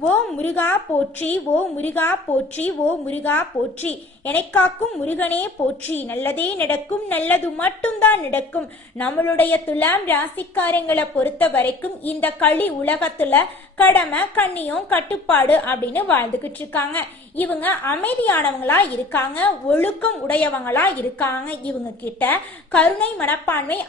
ஓ முருகா போற்றி ஓ முருகா போற்றி ஓ முருகா போற்றி. எனைக்காக்கும் முருகனே போற்றி. நல்லதே நடக்கும் நல்லது மட்டும்தான் நடக்கும். நம்மளுடைய துலாம் ராசிக்காரங்களை பொறுத்த வரைக்கும் இந்த களி உலகத்துல கடமை கண்ணியம் கட்டுப்பாடு அப்படின்னு வாழ்ந்துகிட்டு இருக்காங்க. இவங்க அமைதியானவங்களா இருக்காங்க ஒழுக்கம் உடையவங்களா இருக்காங்க. இவங்க கிட்ட கருணை மனப்பான்மை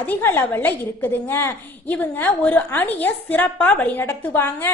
அதிக லெவல்ல இருக்குதுங்க. இவங்க ஒரு அணிய சிறப்பா வழிநடத்துவாங்க.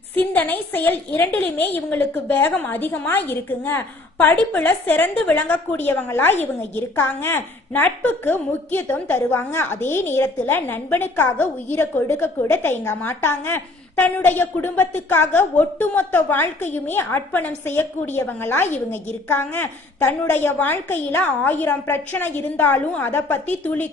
சிந்தனை செயல் இரண்டிலுமே இவங்களுக்கு வேகம் அதிகமா இருக்குங்க. படிப்புல சிறந்து விளங்கக்கூடியவங்களா இவங்க இருக்காங்க. நட்புக்கு முக்கியத்துவம் தருவாங்க. அதே நேரத்துல நண்பனுக்காக உயிரை கொடுக்க கூட தயங்க மாட்டாங்க. தன்னுடைய குடும்பத்துக்காக ஒட்டுமொத்த வாழ்க்கையுமே அர்ப்பணம் செய்யக்கூடியவங்களா இவங்க இருக்காங்க. தன்னுடைய வாழ்க்கையில ஆயிரம் பிரச்சனை இருந்தாலும் அதை பத்தி துளி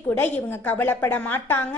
கூட இவங்க கவலைப்பட மாட்டாங்க.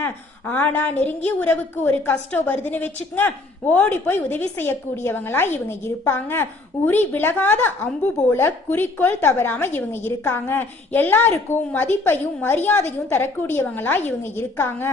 ஆனா நெருங்கிய உறவுக்கு ஒரு கஷ்டம் வருதுன்னு வச்சுக்கோங்க. ஓடி போய் உதவி செய்யக்கூடியவங்களா இவங்க இருப்பாங்க. உரி விலகாத அம்பு போல குறிக்கோள் தவறாம இவங்க இருக்காங்க. எல்லாருக்கும் மதிப்பையும் மரியாதையும் தரக்கூடியவங்களா இவங்க இருக்காங்க.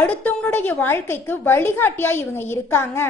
அடுத்தவங்களுடைய வாழ்க்கைக்கு வழிகாட்டியா இவங்க இருக்காங்க.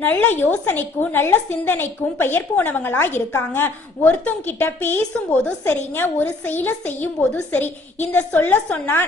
நல்ல யோசனைக்கும் நல்ல சிந்தனைக்கும் பெயர் போனவங்களா இருக்காங்க. ஒருத்தவங்க கிட்ட பேசும்போதும் சரிங்க ஒரு செயலை செய்யும் போதும் சரி. இந்த சொல்ல சொன்னா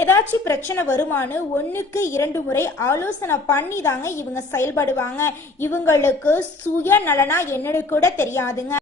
ஏதாச்சும் பிரச்சனை வருமானு ஒன்றுக்கு இரண்டு முறை ஆலோசனை பண்ணி தாங்க இவங்க செயல்படுவாங்க. இவங்களுக்கு சுய நலனா என்னன்னு கூட தெரியாதுங்க.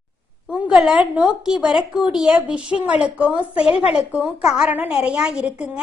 உங்களை நோக்கி வரக்கூடிய விஷயங்களுக்கும் செயல்களுக்கும் காரணம் நிறையா இருக்குங்க.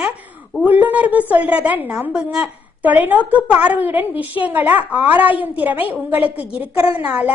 உள்ளுணர்வு சொல்றத நம்புங்க. தொலைநோக்கு பார்வையுடன் விஷயங்களை ஆராயும் திறமை உங்களுக்கு இருக்கிறதுனால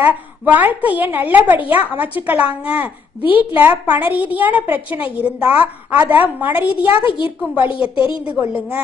வாழ்க்கையை நல்லபடியா அமைச்சுக்கலாங்க. வீட்டில் பண ரீதியான பிரச்சனை இருந்தா அதை மனரீதியாக ஈர்க்கும் வழியை தெரிந்து கொள்ளுங்க.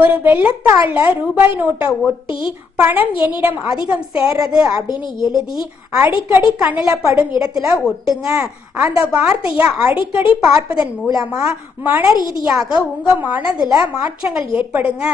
ஒரு வெள்ளத்தாள்ல ரூபாய் நோட்டை ஒட்டி பணம் என்னிடம் அதிகம் சேர்றது அப்படின்னு எழுதி அடிக்கடி கண்ணில் படும் இடத்துல ஒட்டுங்க. அந்த வார்த்தையை அடிக்கடி பார்ப்பதன் மூலமா மன ரீதியாக உங்க மனதுல மாற்றங்கள் ஏற்படுங்க.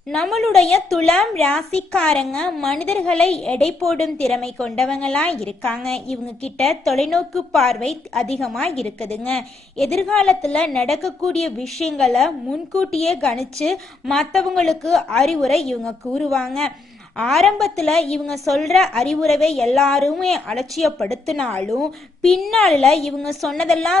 நம்மளுடைய துலாம் ராசிக்காரங்க மனிதர்களை எடை போடும் திறமை கொண்டவங்களா இருக்காங்க. இவங்க கிட்ட தொலைநோக்கு பார்வை அதிகமா இருக்குதுங்க. எதிர்காலத்துல நடக்கக்கூடிய விஷயங்களை முன்கூட்டியே கணிச்சு மற்றவங்களுக்கு அறிவுரை இவங்க கூறுவாங்க. ஆரம்பத்துல இவங்க சொல்ற அறிவுரைவை எல்லாருமே அலட்சியப்படுத்தினாலும் பின்னால இவங்க சொன்னதெல்லாம்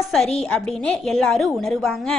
சரி அப்படின்னு எல்லாரும் உணருவாங்க.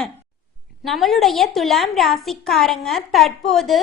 நம்மளுடைய துலாம் ராசிக்காரங்க தற்போது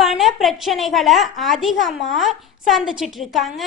பண பிரச்சனைகளை அதிகமாக சந்திச்சிட்டு இருக்காங்க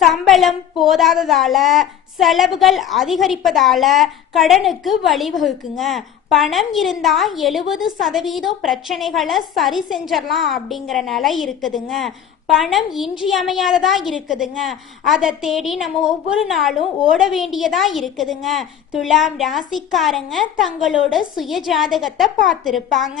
சம்பளம் போதாததால செலவுகள் அதிகரிப்பதால கடனுக்கு வழிவகுக்குங்க. பணம் இருந்தா எழுபது சதவீதம் பிரச்சனைகளை சரி செஞ்சிடலாம் அப்படிங்கிற நிலை இருக்குதுங்க. பணம் இன்றியமையாததா இருக்குதுங்க. அதை தேடி நம்ம ஒவ்வொரு நாளும் ஓட வேண்டியதா இருக்குதுங்க. துலாம் ராசிக்காரங்க தங்களோட சுய ஜாதகத்தை பார்த்துருப்பாங்க.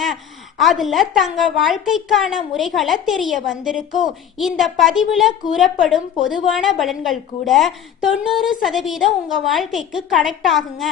அதுல தங்க வாழ்க்கைக்கான முறைகளை தெரிய வந்திருக்கும். இந்த பதிவுல கூறப்படும் பொதுவான பலன்கள் கூட தொண்ணூறு சதவீதம் உங்க வாழ்க்கைக்கு கனெக்ட் ஆகுங்க.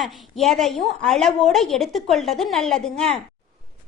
எதையும் அளவோட எடுத்துக்கொள்றது நல்லதுங்க.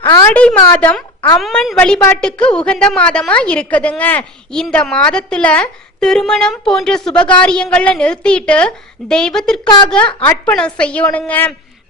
ஆடி மாதம் அம்மன் வழிபாட்டுக்கு உகந்த மாதமா இருக்குதுங்க. இந்த மாதத்துல திருமணம் போன்ற சுபகாரியங்கள்ல நிறுத்திட்டு தெய்வத்திற்காக அர்ப்பணம் செய்யணுங்க.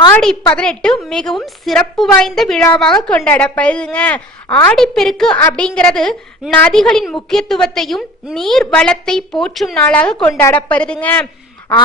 ஆடி பதினெட்டு மிகவும் சிறப்பு வாய்ந்த விழாவாக கொண்டாடப்படுதுங்க. ஆடிப்பெருக்கு அப்படிங்கிறது நதிகளின் முக்கியத்துவத்தையும் நீர் வளத்தை போற்றும் நாளாக கொண்டாடப்படுதுங்க.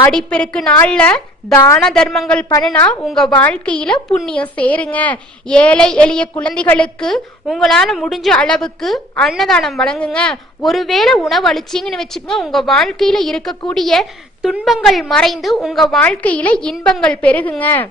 ஆடிப்பெருக்கு நாள்ல தான தர்மங்கள் பண்ணுனா உங்க வாழ்க்கையில புண்ணியம் சேருங்க. ஏழை எளிய குழந்தைகளுக்கு உங்களால முடிஞ்ச அளவுக்கு அன்னதானம் வழங்குங்க. ஒருவேளை உணவு அழிச்சிங்கன்னு வச்சுக்கோங்க உங்க வாழ்க்கையில இருக்கக்கூடிய துன்பங்கள் மறைந்து உங்க வாழ்க்கையில இன்பங்கள் பெருகுங்க.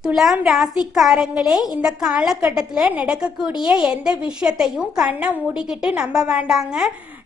துலாம் ராசிக்காரங்களே இந்த காலகட்டத்தில் நடக்கக்கூடிய எந்த விஷயத்தையும் கண்ணை மூடிக்கிட்டு நம்ப வேண்டாங்க.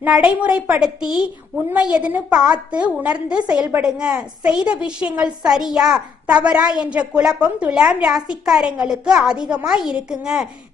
நடைமுறைப்படுத்தி உண்மை எதுன்னு பார்த்து உணர்ந்து செயல்படுங்க. செய்த விஷயங்கள் சரியா? தவறா என்ற குழப்பம் துலாம் ராசிக்காரங்களுக்கு அதிகமா இருக்குங்க.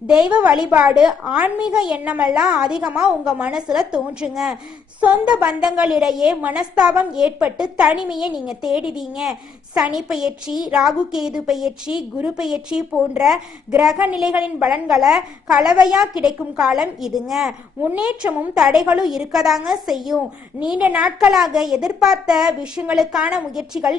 தெய்வ வழிபாடு ஆன்மீக எண்ணமெல்லாம் அதிகமா உங்க மனசுல தோன்றுங்க. சொந்த பந்தங்களிடையே மனஸ்தாபம் ஏற்பட்டு தனிமையை நீங்க தேடுவீங்க. சனி பயிற்சி ராகு கேது பயிற்சி குரு பயிற்சி போன்ற கிரக நிலைகளின் பலன்களை கலவையா கிடைக்கும் காலம் இதுங்க. முன்னேற்றமும் தடைகளும் இருக்கதாங்க செய்யும். நீண்ட நாட்களாக எதிர்பார்த்த விஷயங்களுக்கான முயற்சிகள்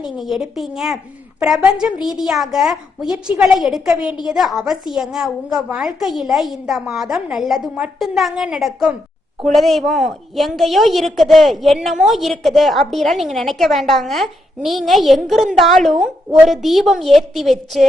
நீங்க எடுப்பீங்க. பிரபஞ்சம் ரீதியாக முயற்சிகளை எடுக்க வேண்டியது அவசியங்க. உங்க வாழ்க்கையில இந்த மாதம் நல்லது மட்டும்தாங்க நடக்கும். குலதெய்வம் எங்கேயோ இருக்குது என்னமோ இருக்குது அப்படிலாம் நீங்கள் நினைக்க வேண்டாங்க. நீங்கள் எங்கிருந்தாலும் ஒரு தீபம் ஏற்றி வச்சு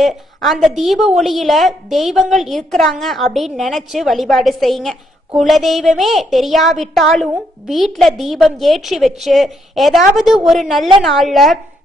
அந்த தீப ஒளியில் தெய்வங்கள் இருக்கிறாங்க அப்படின்னு நினச்சி வழிபாடு செய்யுங்க. குலதெய்வமே தெரியாவிட்டாலும் வீட்டில் தீபம் ஏற்றி வச்சு ஏதாவது ஒரு நல்ல நாளில்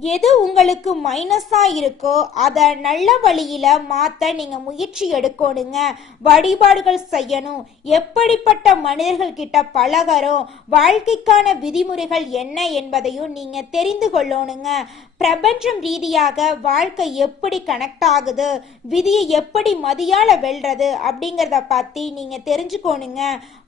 எது உங்களுக்கு மைனஸா இருக்கோ அதை நல்ல வழியில மாத்த நீங்க முயற்சி எடுக்கணுங்க. வழிபாடுகள் செய்யணும். எப்படிப்பட்ட மனிதர்கள் கிட்ட பழகறோம்? வாழ்க்கைக்கான விதிமுறைகள் என்ன என்பதையும் நீங்க தெரிந்து கொள்ளணுங்க. பிரபஞ்சம் ரீதியாக வாழ்க்கை எப்படி கனெக்ட் ஆகுது? விதியை எப்படி மதியால வெல்றது? அப்படிங்கிறத பத்தி நீங்க தெரிஞ்சுக்கோணுங்க.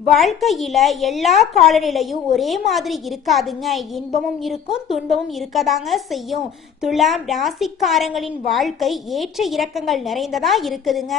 வாழ்க்கையில எல்லா காலநிலையும் ஒரே மாதிரி இருக்காதுங்க. இன்பமும் இருக்கும் துன்பமும் இருக்கதாங்க செய்யும். துலாம் ராசிக்காரங்களின் வாழ்க்கை ஏற்ற இறக்கங்கள் நிறைந்ததா இருக்குதுங்க.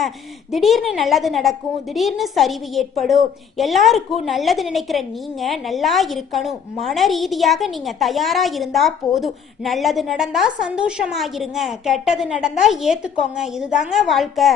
திடீர்னு நல்லது நடக்கும் திடீர்னு சரிவு ஏற்படும். எல்லாருக்கும் நல்லது நினைக்கிற நீங்க நல்லா இருக்கணும். மன ரீதியாக நீங்க தயாரா இருந்தா போதும். நல்லது நட நடந்தா சந்தோஷமாயிருங்க. கெட்டது நடந்தா ஏத்துக்கோங்க. இதுதாங்க வாழ்க்கை.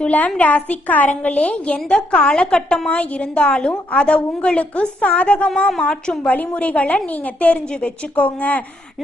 துலாம் ராசிக்காரங்களே எந்த காலகட்டமா இருந்தாலும் அதை உங்களுக்கு சாதகமா மாற்றும் வழிமுறைகளை நீங்க தெரிஞ்சு வச்சுக்கோங்க.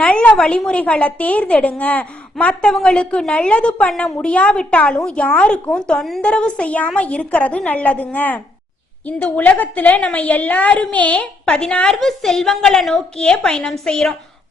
நல்ல வழிமுறைகளை தேர்ந்தெடுங்க. மற்றவங்களுக்கு நல்லது பண்ண முடியாவிட்டாலும் யாருக்கும் தொந்தரவு செய்யாம இருக்கிறது நல்லதுங்க. இந்த உலகத்துல நம்ம எல்லாருமே பதினாறு செல்வங்களை நோக்கியே பயணம் செய்யறோம்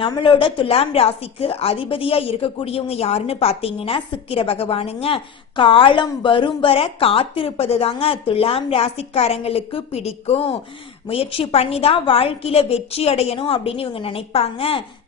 நம்மளோட துலாம் ராசிக்கு அதிபதியா இருக்கக்கூடியவங்க யாருன்னு பாத்தீங்கன்னா சுக்கிர பகவானுங்க. காலம் வரும் வர காத்திருப்பது தாங்க துலாம் ராசிக்காரங்களுக்கு பிடிக்கும். முயற்சி பண்ணி தான் வாழ்க்கையில வெற்றி அடையணும் அப்படின்னு இவங்க நினைப்பாங்க.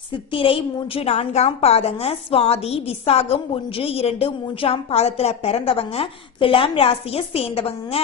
சித்திரை மூன்று நான்காம் பாதங்க சுவாதி விசாகம் ஒன்று இரண்டு மூன்றாம் பாதத்துல பிறந்தவங்க துலாம் ராசியை சேர்ந்தவங்க.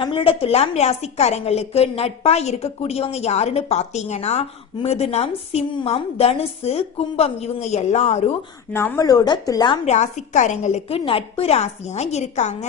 நம்மளோட துலாம் ராசிக்காரங்களுக்கு நட்பா இருக்கக்கூடியவங்க யாருன்னு பார்த்தீங்கன்னா மிதுனம் சிம்மம் தனுசு கும்பம் இவங்க எல்லாரும் நம்மளோட துலாம் ராசிக்காரங்களுக்கு நட்பு ராசியா இருக்காங்க.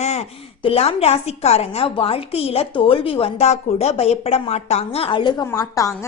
துலாம் ராசிக்காரங்க வாழ்க்கையில தோல்வி வந்தா கூட பயப்பட மாட்டாங்க அழுக மாட்டாங்க.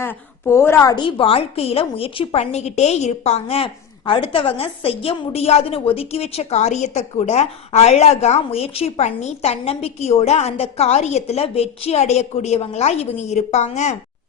போராடி வாழ்க்கையில முயற்சி பண்ணிக்கிட்டே இருப்பாங்க. அடுத்தவங்க செய்ய முடியாதுன்னு ஒதுக்கி வச்ச காரியத்தை கூட அழகா முயற்சி பண்ணி தன்னம்பிக்கையோட அந்த காரியத்துல வெற்றி அடையக்கூடியவங்களா இவங்க இருப்பாங்க.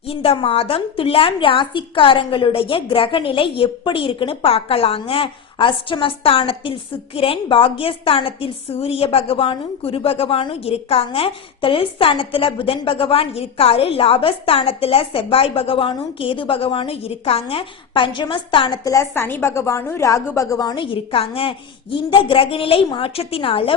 இந்த மாதம் துலாம் ராசிக்காரங்களுடைய கிரகநிலை எப்படி இருக்குன்னு பார்க்கலாங்க. அஷ்டமஸ்தானத்தில் சுக்கிரன் பாக்யஸ்தானத்தில் சூரிய பகவானும் குரு பகவானும் இருக்காங்க. தொழில் ஸ்தானத்துல புதன் பகவான் இருக்காரு. லாபஸ்தானத்துல செவ்வாய் பகவானும் கேது பகவானும் இருக்காங்க. பஞ்சமஸ்தானத்துல சனி பகவானும் ராகு பகவானும் இருக்காங்க. இந்த கிரகநிலை மாற்றத்தினால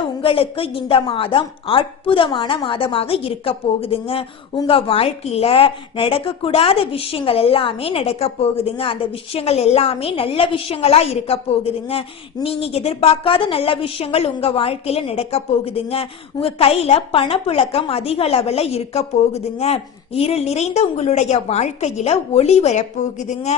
உங்களுக்கு இந்த மாதம் அற்புதமான மாதமாக இருக்க போகுதுங்க. உங்க வாழ்க்கையில நடக்கக்கூடாத விஷயங்கள் எல்லாமே நடக்க போகுதுங்க. அந்த விஷயங்கள் எல்லாமே நல்ல விஷயங்களா இருக்க போகுதுங்க. நீங்க எதிர்பார்க்காத நல்ல விஷயங்கள் உங்க வாழ்க்கையில நடக்க போகுதுங்க. உங்க கையில பணப்புழக்கம் அதிக அளவுல இருக்க போகுதுங்க. இருள் நிறைந்த உங்களுடைய வாழ்க்கையில ஒளி வரப்போகுதுங்க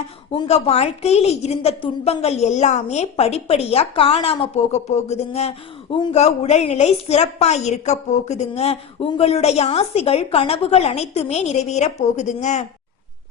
உங்க வாழ்க்கையில இருந்த துன்பங்கள் எல்லாமே படிப்படியா காணாம போக போகுதுங்க. உங்க உடல்நிலை சிறப்பா இருக்க போகுதுங்க. உங்களுடைய ஆசைகள் கனவுகள் அனைத்துமே நிறைவேற போகுதுங்க.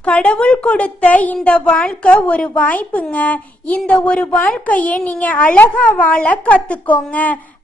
கடவுள் கொடுத்த இந்த வாழ்க்கை ஒரு வாய்ப்புங்க. இந்த ஒரு வாழ்க்கையை நீங்க அழகா வாழ கத்துக்கோங்க.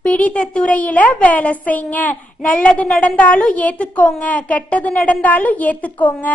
பிடித்த துறையில வேலை செய்யுங்க. நல்லது நடந்தாலும் ஏத்துக்கோங்க. கெட்டது நடந்தாலும் ஏத்துக்கோங்க.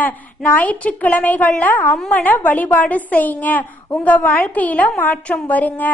ஞாயிற்றுக்கிழமைகள்ல அம்மனை வழிபாடு செய்யுங்க. உங்க வாழ்க்கையில மாற்றம் வருங்க.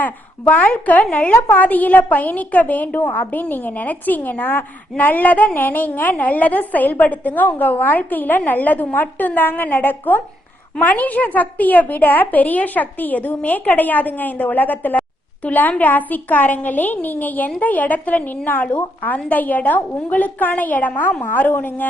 வாழ்க்கை நல்ல பாதையில பயணிக்க வேண்டும் அப்படின்னு நீங்க நினைச்சீங்கன்னா நல்லதை நினைங்க நல்லதை செயல்படுத்துங்க. உங்க வாழ்க்கையில நல்லது மட்டும்தாங்க நடக்கும். மனுஷ சக்தியை விட பெரிய சக்தி எதுவுமே கிடையாதுங்க இந்த உலகத்துல. துலாம் ராசிக்காரங்களே நீங்க எந்த இடத்துல நின்னாலும் அந்த இடம் உங்களுக்கான இடமா மாறணுங்க.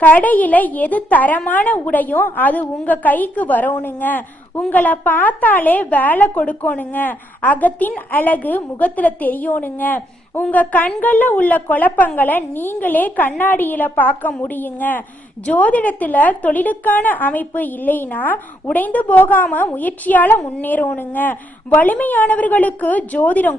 கடையில எது தரமான உடையும் அது உங்க கைக்கு வரணுங்க. உங்களை பார்த்தாலே வேலை கொடுக்கணுங்க. அகத்தின் அழகு முகத்துல தெரியணுங்க. உங்க கண்கள்ல உள்ள குழப்பங்களை நீங்களே கண்ணாடியில பார்க்க முடியுங்க. ஜோதிடத்துல தொழிலுக்கான அமைப்பு இல்லைன்னா உடைந்து போகாம முயற்சியால முன்னேறணுங்க. வலிமையானவர்களுக்கு ஜோதிடம்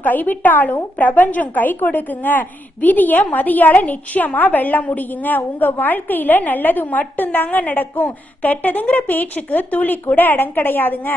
கைவிட்டாலும் பிரபஞ்சம் கை கொடுக்குங்க. விதிய மதியால நிச்சயமா வெல்ல முடியுங்க. உங்க வாழ்க்கையில நல்லது மட்டும்தாங்க நடக்கும். கெட்டதுங்கிற பேச்சுக்கு துளி கூட அடங்கடையா கிடையாதுங்க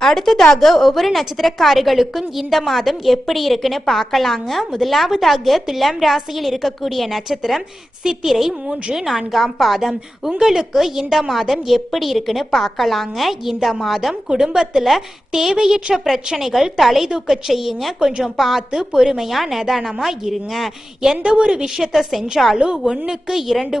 அடுத்ததாக ஒவ்வொரு நட்சத்திரக்காரர்களுக்கும் இந்த மாதம் எப்படி இருக்குன்னு பார்க்கலாங்க. முதலாவதாக துலாம் ராசியில் இருக்கக்கூடிய நட்சத்திரம் சித்திரை மூன்று நான்காம் பாதம். உங்களுக்கு இந்த மாதம் எப்படி இருக்குன்னு பார்க்கலாங்க. இந்த மாதம் குடும்பத்தில் தேவையற்ற பிரச்சனைகள் தலை தூக்க செய்யுங்க. கொஞ்சம் பார்த்து பொறுமையாக நிதானமாக இருங்க. எந்த ஒரு விஷயத்த செஞ்சாலும் ஒன்றுக்கு இரண்டு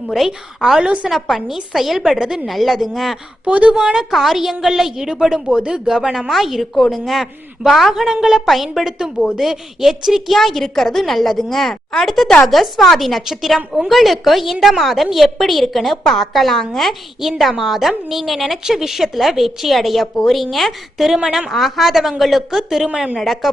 முறை ஆலோசனை பண்ணி செயல்படுறது நல்லதுங்க. பொதுவான காரியங்களில் ஈடுபடும் போது கவனம் இருக்கணுங்க. வாகனங்களை பயன்படுத்தும் போது எச்சரிக்கையா இருக்கிறது நல்லதுங்க. அடுத்ததாக சுவாதி நட்சத்திரம். உங்களுக்கு இந்த மாதம் எப்படி இருக்குன்னு பார்க்கலாங்க. இந்த மாதம் நீங்க நினைச்ச விஷயத்துல வெற்றி அடைய போறீங்க. திருமணம் ஆகாதவங்களுக்கு திருமணம் நடக்க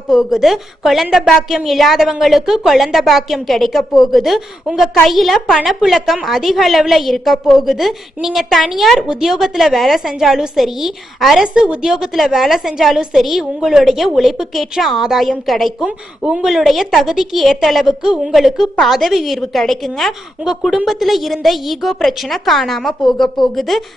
போகுது. குழந்தை பாக்கியம் இல்லாதவங்களுக்கு குழந்தை பாக்கியம் கிடைக்க போகுது. உங்க கையில பணப்புழக்கம் அதிக அளவுல இருக்க போகுது. நீங்க தனியார் உத்தியோகத்துல வேலை செஞ்சாலும் சரி அரசு உத்தியோகத்துல வேலை செஞ்சாலும் சரி உங்களுடைய உழைப்புக்கேற்ற ஆதாயம் கிடைக்கும். உங்களுடைய தகுதிக்கு ஏற்ற அளவுக்கு உங்களுக்கு பதவி உயர்வு கிடைக்குங்க. உங்க குடும்பத்துல இருந்த ஈகோ பிரச்சனை காணாம போக போகுது.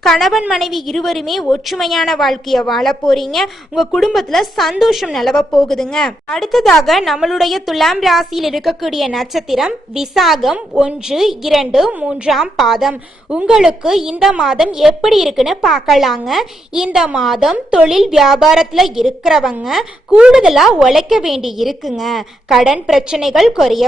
கணவன் மனைவி இருவருமே ஒற்றுமையான வாழ்க்கைய வாழ போறீங்க. உங்க குடும்பத்துல சந்தோஷம் நிலவ போகுதுங்க. அடுத்ததாக நம்மளுடைய துலாம் ராசியில் இருக்கக்கூடிய நட்சத்திரம் விசாகம் ஒன்று இரண்டு மூன்றாம் பாதம். உங்களுக்கு இந்த மாதம் எப்படி இருக்குன்னு பார்க்கலாங்க. இந்த மாதம் தொழில் வியா வியாபாரத்துல இருக்கிறவங்க கூடுதலா உழைக்க வேண்டி இருக்குங்க. கடன் பிரச்சனைகள் குறைய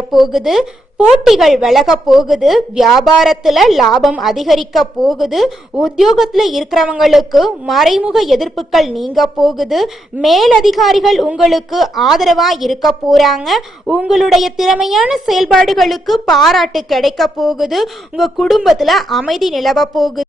போகுது போட்டிகள் விலக போகுது வியாபாரத்துல லாபம் அதிகரிக்க போகுது உத்தியோகத்துல இருக்கிறவங்களுக்கு மறைமுக எதிர்ப்புகள் நீங்க போகுது மேலதிகாரிகள் உங்களுக்கு ஆதரவா இருக்க போறாங்க உங்களுடைய திறமையான செயல்பாடுகளுக்கு பாராட்டு கிடைக்க போகுது உங்க குடும்பத்துல அமைதி நிலவ போகுது.